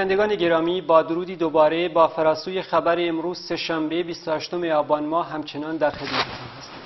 بینندگان گرامی با درودی دوباره با فراسوی خبر امروز سهشنبه 28 آبان ماه همچنان در خدمتتان هستیم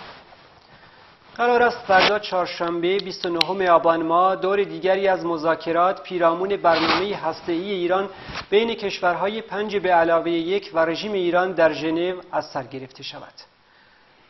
قرار است فردا چهارشنبه 29 آبان ماه دور دیگری از مذاکرات پیرامون برنامه هسته‌ای ایران بین کشورهای پنج به علاوه یک و رژیم ایران در ژنو از سر گرفته شود.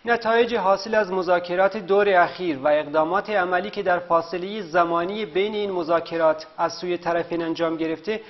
نتایج حاصل از مذاکرات دور اخیر و اقدامات عملی که در فاصله زمانی بین این مذاکرات از سوی طرفین انجام گرفته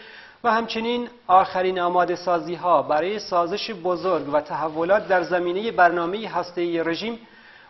و همچنین آخرین آماده سازی ها برای سازش بزرگ و تحولات در زمینه برنامه هسته رژیم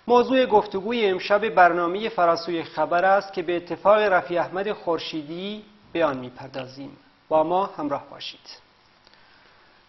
موضوع گفتگوی امشب برنامه فراسوی خبر است که به اتفاق رفی احمد خورشیدی به آن می‌پردازیم. با ما همراه باشید.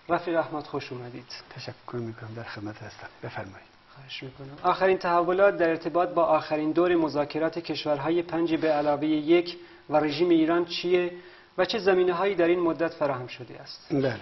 رفیق احمد خوش اومدید. تشکر می‌کنم. در خدمت هستم. بفرمایید. خواهش می‌کنم. آخرین تحولات در ارتباط با آخرین دور مذاکرات کشورهای پنج به علاوه یک و رژیم ایران چیه؟ و چه زمینه هایی در این مدت فراهم شده است. بله.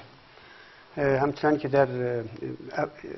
همچنان که در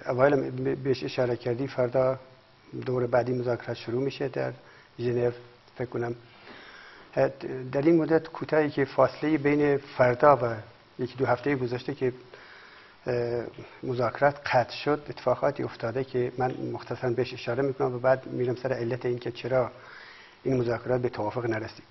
اوایل بهش اشاره کردی فردا دور بعدی مذاکرات شروع میشه در ژنو فکر کنم. در این مدت کوتاهی که فاصله بین فردا و یکی دو هفته گذشته که مذاکرات قطع شد اتفاقاتی افتاده که من مختصرا بهش اشاره می‌کنم و بعد میرم سر علت این که چرا این مذاکرات به توافق نرسید.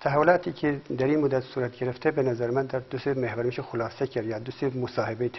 تحولاتی که در این مدت صورت گرفته به نظر من در دو سه محور میشه خلاصه کرد یا دو سه مصاحبه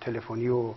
تلفنی و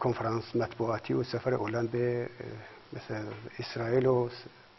کنفرانس مطبوعاتی و سفر اولان به مثل اسرائیل و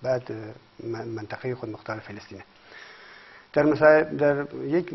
بعد منطقه خود مختار فلسطینه در, در یک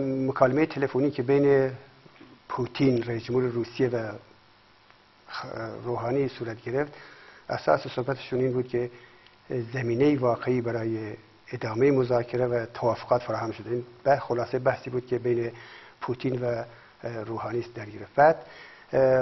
مکالمه تلفنی که بین پوتین رئیس جمهور روسیه و روحانی صورت گرفت اساس صحبتشون این بود که زمینه واقعی برای ادامه مذاکره و توافقات فراهم شده. این خلاصه بحثی بود که بین پوتین و روحانی در گرفت. بعد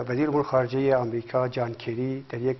وزیر امور خارجه آمریکا جان کری در یک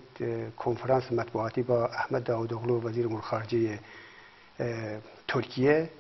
کنفرانس مطبوعاتی با احمد داودوغلو وزیر امور خارجه ترکیه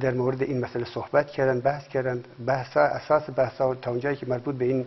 در مورد این مسئله صحبت کردن بحث کردن بحث اساس بحث تا اونجایی که مربوط به این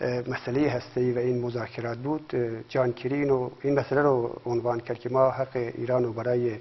مسئله هستی و این مذاکرات بود. جان کرین و این مسئله رو عنوان کرد که ما حق ایران رو برای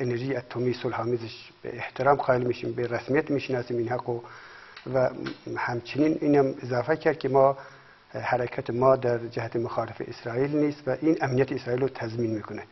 انرژی اتمی صلحآمیزش به احترام قائل میشیم به رسمیت می‌شناسیم این حق و همچنین اینم اضافه کرد که ما حرکت ما در جهت مخالف اسرائیل نیست و این امنیت اسرائیل رو تضمین می‌کنه.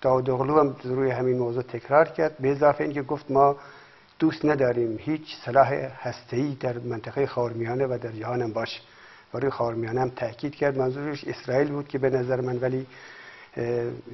داود هم روی همین موضوع تکرار کرد. به اضافه اینکه گفت ما دوست نداریم. هیچ سلاح هسته‌ای در منطقه خاورمیانه و در جهان هم باشه و روی خاورمیانه هم تاکید کرد. منظورش اسرائیل بود که به نظر من ولی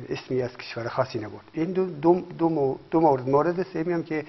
اسمی از کشور خاصی نبود. این دو, دو, دو, دو مورد. مورد سومی هم که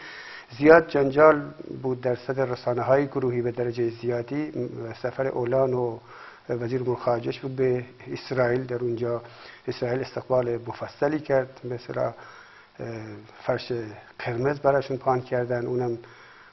زیاد جنجال بود در صدر رسانه های گروهی به درجه زیادی. سفر اولان و وزیر امور خارجش بود به اسرائیل. در اونجا اسرائیل استقبال مفصلی کرد. مثلا فرش قرمز براشون پان کردن. اونم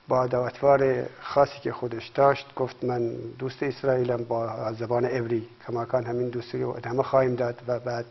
با دعوتوار خاصی که خودش داشت گفت من دوست اسرائیلم با زبان عبری. کماکان همین دوستی رو ادامه خواهیم داد و بعد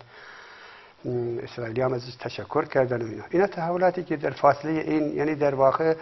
اسرائیلی هم ازش تشکر کردن و اینا. اینا تحولاتی که در فاصله این یعنی در واقع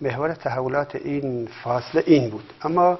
محور تحولات این فاصله این بود. اما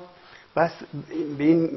بس به این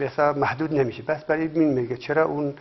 بسا محدود نمیشه. بس برای این میگه چرا اون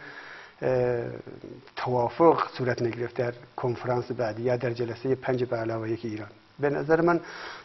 توافق صورت نگرفت در کنفرانس بعدی یا در جلسه پنج به علاوه یک ایران. به نظر من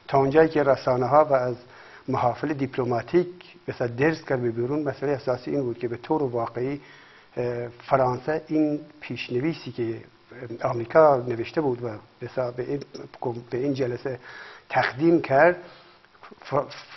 تا اونجایی که رسانه ها و از محافل دیپلماتیک بسا درس کرد به بیرون مسئله اساسی این بود که به طور واقعی فرانسه این پیشنویسی که آمریکا نوشته بود و به این جلسه تقدیم کرد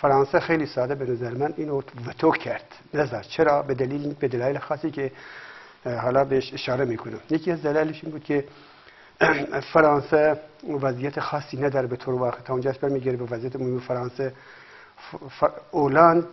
فرانسه خیلی ساده به نظر من اینو وتو کرد. نظر. چرا؟ به دلیل به دلایل خاصی که حالا بهش اشاره می‌کنم. یکی از دلایلش این بود که فرانسه وضعیت خاصی نداره به طور واقع. تا اونجاست برمیگره به وضعیت عمومی فرانسه. اولاند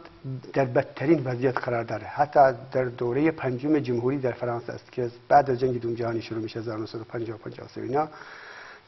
در بدترین وضعیت قرار داره. حتی در دوره پنجم جمهوری در فرانسه است که بعد از جنگ دوم جهانی شروع میشه 1950 53 اینا.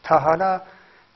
تا حالا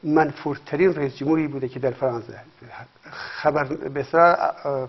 منفورترین رئیس جمهوری بوده که در فرانسه. خبر بسیار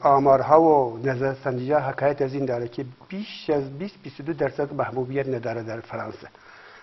آمارها و نظر سنجی حکایت از این داره که بیش از 20 22 درصد محبوبیت نداره در فرانسه.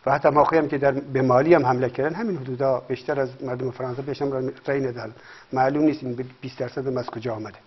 و حتی موقعی هم که در به مالی هم حمله کردن همین حدودا بیشتر از مردم فرانسه بهش هم رای ندن. معلوم نیست این 20 درصد از کجا آمده.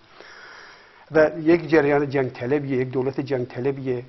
و یک جریان جنگ طلبیه یک دولت جنگ طلبیه.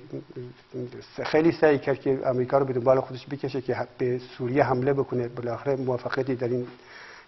خیلی سعی کرد که امریکا رو به دنبال خودش بکشه که به سوریه حمله بکنه. بالاخره موافقتی در این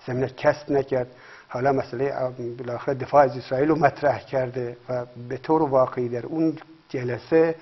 زمینه کسب نکرد. حالا مسئله بالاخره دفاع از اسرائیل رو مطرح کرده و به طور واقعی در اون جلسه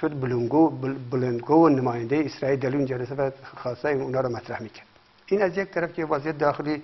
شد بلونگو بلنگو نماینده اسرائیل در اون جلسه و خواسته اونا رو مطرح می‌کرد. این از یک طرف که وضعیت داخلی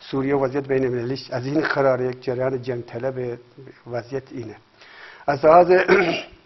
سوریه وضعیت بین المللیش از این قرار یک جریان جنگ طلب وضعیت اینه. از لحاظ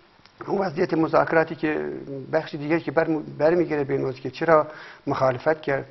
وضعیت مذاکراتی که بخش دیگری که برمیگره به این که چرا مخالفت کرد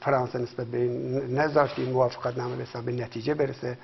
فرانسه نسبت به این نذاشت این موافقت نامه به نتیجه برسه.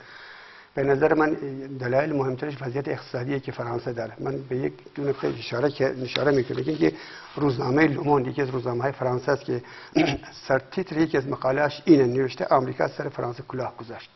به نظر من دلایل مهمترش وضعیت اقتصادیه که فرانسه داره من به یک دو نکته اشاره که اشاره می‌کنم. که روزنامه لوموند یکی از روزنامه های فرانسه است که سر تیتر یکی از مقالهاش اینه نوشته آمریکا سر فرانسه کلاه گذاشت.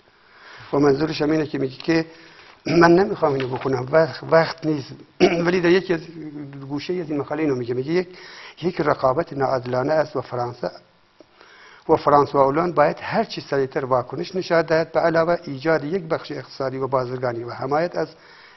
و منظورش هم اینه که میگه که من نمی‌خوام اینو بخونم. وقت, نیست. ولی در یکی از گوشه از این مقاله اینو میگه. میگه یک یک رقابت ناعادلانه است و فرانسه و فرانس و اولان باید هر چی سریعتر واکنش نشان دهد. به علاوه ایجاد یک بخش اقتصادی و بازرگانی و حمایت از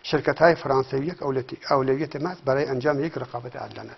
شرکت های فرانسوی یک اولویت محض برای انجام یک رقابت عادلانه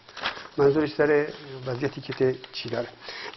منظورش سر وضعیتی که چی داره.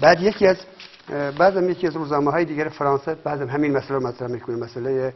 بعد یکی از بعضم یکی از روزنامه های دیگر فرانسه بعضم همین مسئله مطرح می‌کنه. مسئله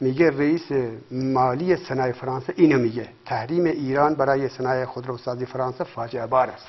میگه رئیس مالی صنایع فرانسه اینو میگه. تحریم ایران برای صنایع خودروسازی فرانسه فاجعه بار است.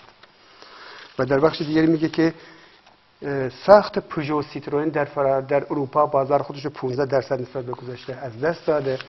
و در بخش دیگری میگه که ساخت پژو سیتروین در در اروپا بازار خودش رو 15 درصد نسبت به گذشته از دست داده.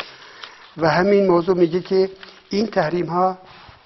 و همین موضوع میگه که این تحریم ها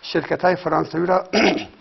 شرکت های فرانسوی را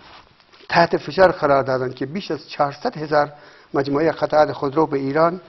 تحت فشار قرار دادن که بیش از 400 هزار مجموعه قطعات خودرو به ایران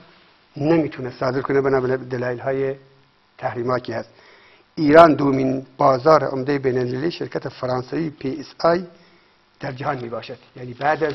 نمی‌تونه صادر کنه بنابراین دلایل های تحریماتی هست. ایران دومین بازار عمده بین شرکت فرانسوی PSA در جهان می باشد. یعنی بعد از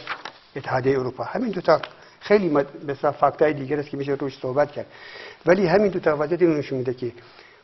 اتحادیه اروپا. همین دو تا خیلی مثلا fact ای دیگر است که میشه روش صحبت کرد. ولی همین دو تا وضعیت نشون میده که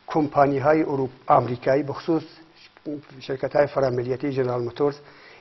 کمپانی های آمریکایی بخصوص شرکت های فراملیتی جنرال موتورز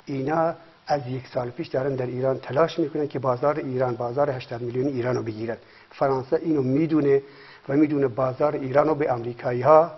اینا از یک سال پیش دارن در ایران تلاش می‌کنن که بازار ایران بازار 80 میلیونی ایران رو بگیرن. فرانسه اینو می‌دونه و می‌دونه بازار ایران رو به آمریکایی ها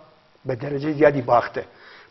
به درجه زیادی باخته.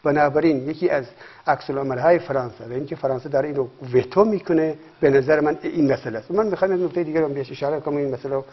بنابراین یکی از عکس های فرانسه و اینکه فرانسه داره اینو وتو می‌کنه به نظر من این مسئله است. من می‌خوام یک نکته دیگه رو بهش اشاره کنم. این مسئله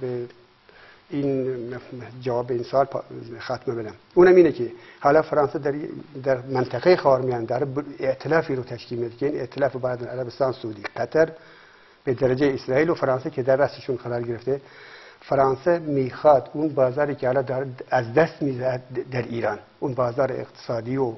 به این جواب این سال ختمه بدم اونم اینه که حالا فرانسه در در منطقه خاورمیانه داره ائتلافی رو تشکیل میده که این ائتلاف بعد عربستان سعودی قطر به درجه اسرائیل و فرانسه که در رأسشون قرار گرفته. فرانسه می‌خواد اون بازاری که حالا از دست میده در ایران اون بازار اقتصادی و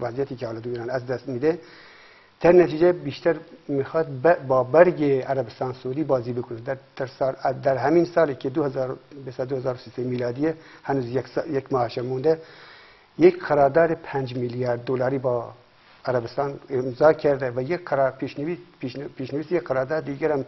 وضعیتی که حالا در ایران از دست میده در نتیجه بیشتر می‌خواد با برگ عربستان سعودی بازی بکنه. در, در همین سالی که 2000 2013 میلادی هنوز یک, یک ماهش مونده یک قرارداد 5 میلیارد دلاری با عربستان امضا کرده و یک قرار پیشنویس پیشنویس یک قرارداد دیگر هم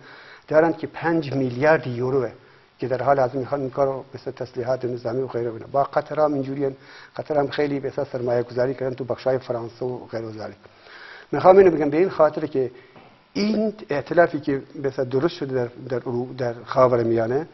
دارند که 5 میلیارد یوروه که در حال از می‌خوان این کارو مثل تسلیحات نظامی و غیره بینه با قطر هم اینجوری قطر هم خیلی به سرمایه گذاری کردن تو بخشای فرانسه و غیر و ذالک می‌خوام اینو بگم به این خاطر که این ائتلافی که مثلا درست شده در در, در خاور میانه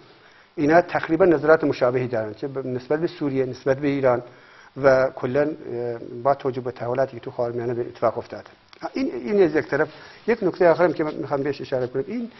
اینا تقریبا نظرات مشابهی دارن چه نسبت به سوریه نسبت به ایران و کلا با توجه به تحولاتی که تو خاور میانه به اتفاق افتاده. این این از یک طرف. یک نکته آخرم که می‌خوام بهش اشاره کنم. این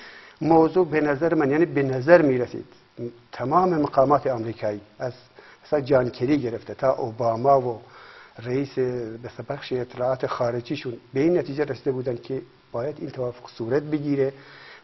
موضوع به نظر من یعنی به نظر می رسید تمام مقامات آمریکایی از مثلا جان کری گرفته تا اوباما و رئیس بخش اطلاعات خارجیشون به این نتیجه رسیده بودن که باید این توافق صورت بگیره.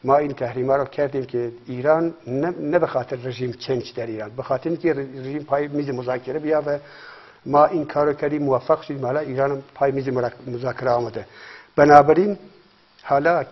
ما این تحریما رو کردیم که ایران نه به خاطر رژیم چنج در ایران به خاطر اینکه رژیم پای میز مذاکره بیا و ما این کار رو کردیم موفق شدیم. حالا ایران پای میز مذاکره آمده. بنابراین حالا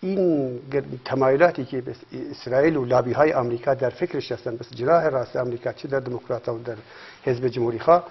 این تمایلاتی که اسرائیل و لابی های آمریکا در فکرش هستن بس جناح راست آمریکا چه در دموکرات و در حزب جمهوری خواه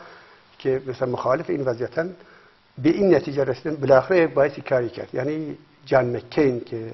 که مثلا مخالف این وضعیتن به این نتیجه رسیدن بالاخره باعث کاری کرد. یعنی جان مکین که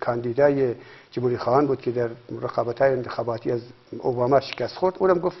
کاندیدای جمهوری خواهان بود که در رقابت های انتخاباتی از اوباما شکست خورد اونم گفت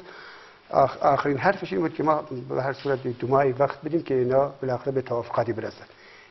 آخرین حرفش این بود که ما به هر صورت دو ماهی وقت بدیم که اینا بالاخره به توافقاتی برسن.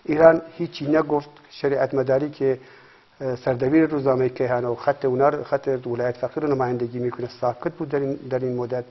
ایران هیچی نگفت شریعت مداری که سردبیر روزنامه کیهان و خط اونا خط ولایت فقیر رو نمایندگی می‌کنه ساکت بود در این, در این مدت.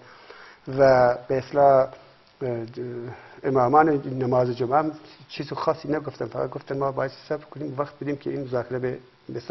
و به اصلاح امامان نماز جمعه هم چیز خاصی نگفتن فقط گفتن ما باید صبر کنیم وقت بدیم که این مذاکره به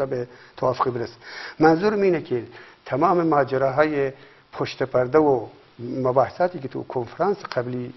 به توافقی برسه. منظورم اینه که تمام ماجراهای پشت پرده و مباحثاتی که تو کنفرانس قبلی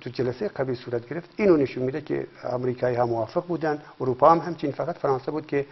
تو جلسه قبلی صورت گرفت اینو نشون میده که امریکایی ها موافق بودن اروپا هم همچین فقط فرانسه بود که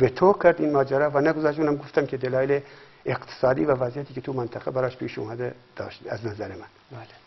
وتو کرد این ماجرا و نگذاشت اونم گفتم که دلایل اقتصادی و وضعیتی که تو منطقه براش پیش اومده داشت از نظر من. بله.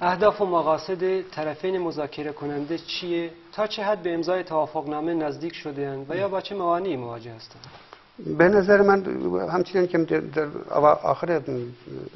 اهداف و مقاصد طرفین مذاکره کننده چیه؟ تا چه حد به امضای توافقنامه نزدیک شده و یا با چه موانعی مواجه هستند؟ به نظر من همچنین که در آخر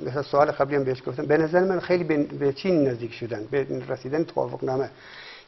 مثل سوال قبلی هم بهش گفتم به نظر من خیلی به چین نزدیک شدن به رسیدن توافق نامه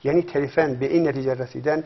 یعنی طرفین به این نتیجه رسیدن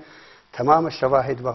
تمام شواهد و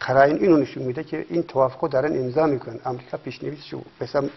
قرائن اینو نشون میده که این توافق دارن امضا می‌کنن آمریکا پیشنویس شو مثلا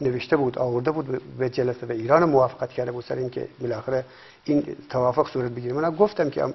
نوشته بود آورده بود به جلسه و ایران موافقت کرده بود سر اینکه بالاخره این توافق صورت بگیره من گفتم که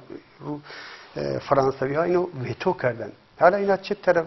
فرانسوی ها اینو ویتو کردن حالا اینا چه طرف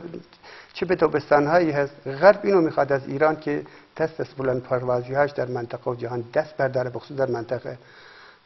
چه به هایی هست غرب اینو می‌خواد از ایران که از بلند پروازی هاش در منطقه و جهان دست برداره بخصوص در منطقه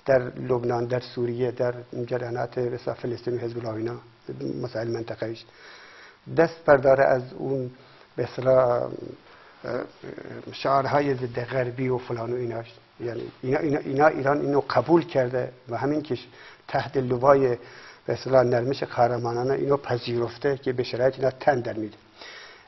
در لبنان در سوریه در جریانات مثلا فلسطین حزب الله اینا مسائل منطقه دست برداره از اون به اصطلاح شعارهای ضد غربی و فلان و ایناش یعنی اینا, اینا, ایران اینو قبول کرده و همین که تحت لوای به اصطلاح نرمش قهرمانانه اینو پذیرفته که به شرایط اینا تن در میده.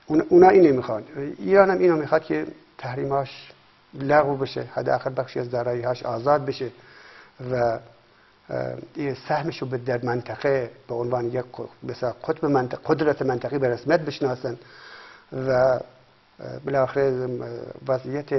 اونا اینو می‌خوان. ایران هم اینو می‌خواد که تحریماش لغو بشه حداقل بخشی از هاش آزاد بشه. و سهمش رو در منطقه به عنوان یک قطب منطقه قدرت منطقی به رسمیت بشناسن و بالاخره وضعیت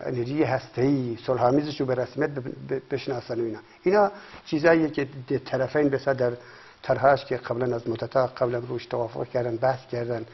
انرژی هسته‌ای صلح‌آمیزش رو به رسمیت بشناسن و اینا. اینا چیزاییه که طرفین بسا در طرحش که قبلا از مدت‌ها قبلا روش توافق کردن بحث کردن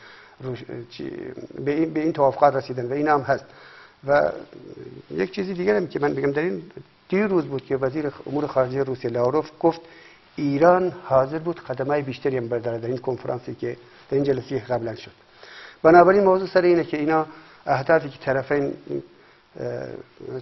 روش به این به این توافقات رسیدن و این هم هست. و یک چیزی هم که من بگم در این دیروز بود که وزیر امور خارجه روسیه لاوروف گفت ایران حاضر بود قدمای بیشتری هم در این کنفرانسی که در این جلسه قبلا شد. بنابراین موضوع سر اینه که اینا اهدافی که طرفین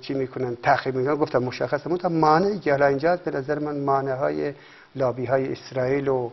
چی می‌کنن تحقیق می‌کنن گفتم مشخصه. منتها مانعی که حالا اینجا به نظر من مانع های لابی های اسرائیل و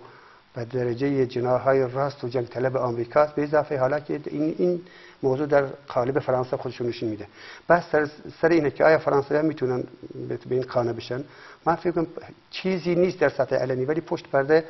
به درجه جناح های راست و جنگ طلب آمریکا به اضافه حالا که این, این موضوع در قالب فرانسه خودشون نشون میده. بس سر, سر اینه که آیا فرانسه می‌تونن به این قانع بشن؟ من فکر کنم چیزی نیست در سطح علنی ولی پشت پرده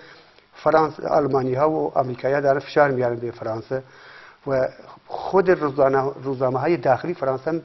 فرانس آلمانی ها و آمریکایی ها در فشار میارن به فرانسه و خود روزنامه های داخلی فرانسه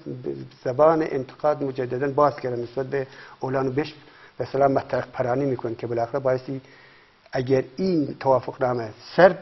زبان انتقاد مجددا باز کردن نسبت به اولان بش به سلام پرانی می‌کنن که بالاخره بایستی اگر این توافق نامه سر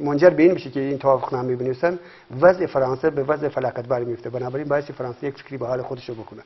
منجر به این بشه که این توافق نامه بنویسن وضع فرانسه به وضع فلاکت باری میفته بنابراین باعث فرانسه یک فکری به حال خودش رو بکنه.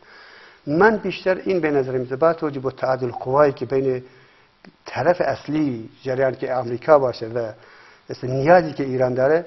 من بیشتر این به نظر میزه با توجه به تعادل قوایی که بین طرف اصلی جریان که آمریکا باشه و نیازی که ایران داره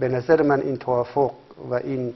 به نظر من این توافق و این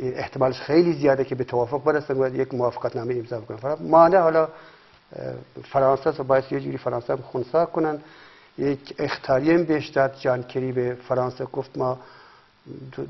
احتمالش خیلی زیاده که به توافق برسن و یک موافقت نامه امضا بکنن. مانع حالا فرانسه رو باید یه جوری فرانسه هم خونسا کنن. یک اختاریه بهش داد. جان کری به فرانسه گفت ما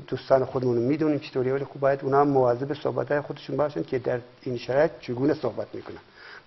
دوستان خودمون می‌دونیم چطوری ولی خوب باید اونا مواظب صحبت خودشون باشن که در این شرایط چگونه صحبت می‌کنن.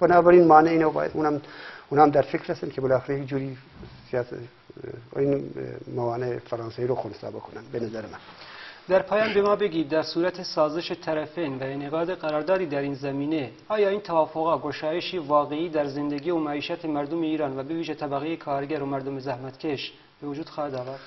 بنابراین مانع اینو باید اونم اونم در فکر هستن که بالاخره یک جوری سیاست این موانع فرانسوی رو خونسا بکنن به نظر من. در پایان به ما بگید در صورت سازش طرفین و انعقاد قراردادی در این زمینه آیا این توافقها گشایشی واقعی در زندگی و معیشت مردم ایران و به ویژه طبقه کارگر و مردم زحمتکش به وجود خواهد آورد؟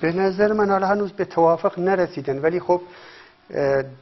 به نظر من حالا هنوز به توافق نرسیدن ولی خب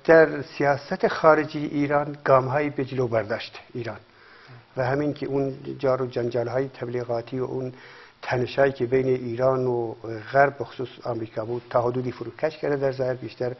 در سیاست خارجی ایران گام های به جلو برداشت ایران. و همین که اون جار و جنجال های تبلیغاتی و اون تنشایی که بین ایران و غرب بخصوص آمریکا بود تا فروکش کرده. در ظاهر بیشتر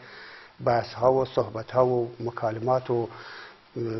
بحث ها و صحبت ها و مکالمات و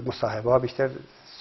مصاحبه بیشتر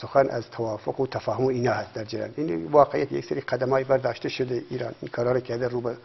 سخن از توافق و تفاهم و اینا هست در جریان. این واقعیت یک سری قدم های برداشته شده ایران. این کارا رو کرده رو به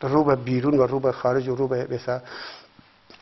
رو به بیرون و رو به خارج و رو به مثلا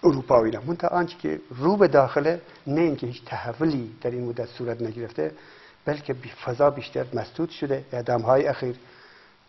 اروپا و اینا. منتها آنچه که رو به داخله نه اینکه هیچ تحولی در این مدت صورت نگرفته بلکه فضا بیشتر مسدود شده. اعدام های اخیر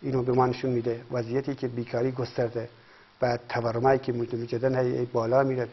اینو به ما نشون میده. وضعیتی که بیکاری گسترده و تورمایی که مجددا هی بالا میره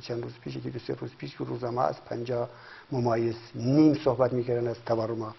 چند روز پیش که دو سه روز پیش روزنامه از پنجا ممایز نیم صحبت می‌کردن از تورما.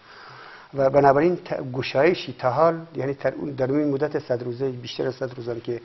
و بنابراین گشایشی تا حال یعنی در این مدت صد روزه بیشتر از صد روزه که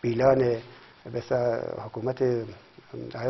بیلان حکومت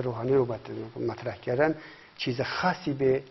روحانی رو مطرح کردن چیز خاصی به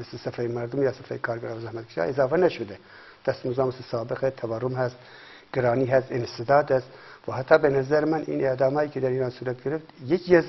مثل صفحه مردم یا صفحه کارگر و زحمت اضافه نشده. دست نظام سابق تورم هست گرانی هست انصداد هست و حتی به نظر من این اعدامایی که در ایران صورت گرفت یکی از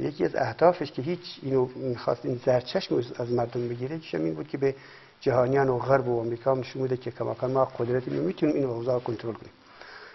یکی از اهدافش که هیچ اینو می‌خواست این زرچشم از مردم بگیره که این بود که به جهانیان و غرب و امریکا نشون بده که کماکان ما قدرتی می‌تونیم این اوضاع کنترل کنیم.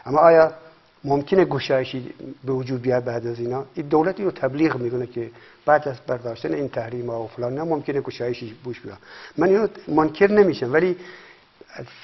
اما آیا ممکنه گشایشی به وجود بیاد بعد از اینا. این دولت اینو تبلیغ می‌کنه که بعد از برداشتن این تحریم و فلان ممکنه گشایشی بوش بیاد. من اینو منکر نمیشم ولی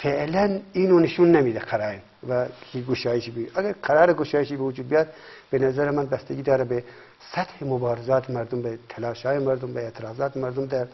فعلا اینو نشون نمیده قرائن و که گشایشی بیاد اگر قرار گشایشی به وجود بیاد به نظر من بستگی داره به سطح مبارزات مردم به تلاش های مردم به اعتراضات مردم در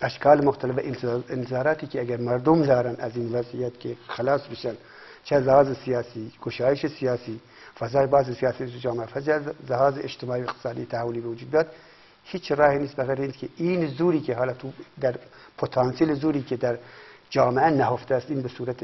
اشکال مختلف انتظاراتی که اگر مردم دارن از این وضعیت که خلاص بشن چه لحاظ سیاسی گشایش سیاسی فضای باز سیاسی تو جامعه فضای لحاظ اجتماعی و اقتصادی تحولی به وجود بیاد هیچ راهی نیست بغیر اینکه این زوری که حالا تو در پتانسیل زوری که در جامعه نهفته است این به صورت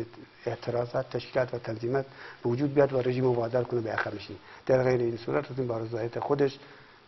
اعتراضات تشکیلات و تنظیمات به وجود بیاد و رژیم وادار کنه به عقب نشینی در غیر این صورت از این بارزایت خودش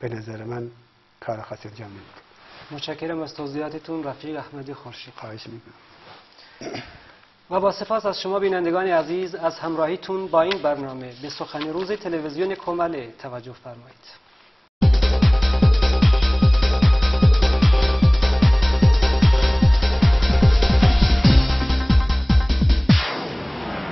به نظر من کار خاصی انجام نمیده. متشکرم از توضیحاتتون رفیق احمدی خورشید. خواهش می‌کنم. و با سپاس از شما بینندگان عزیز از همراهیتون با این برنامه به سخن روز تلویزیون کمل توجه فرمایید.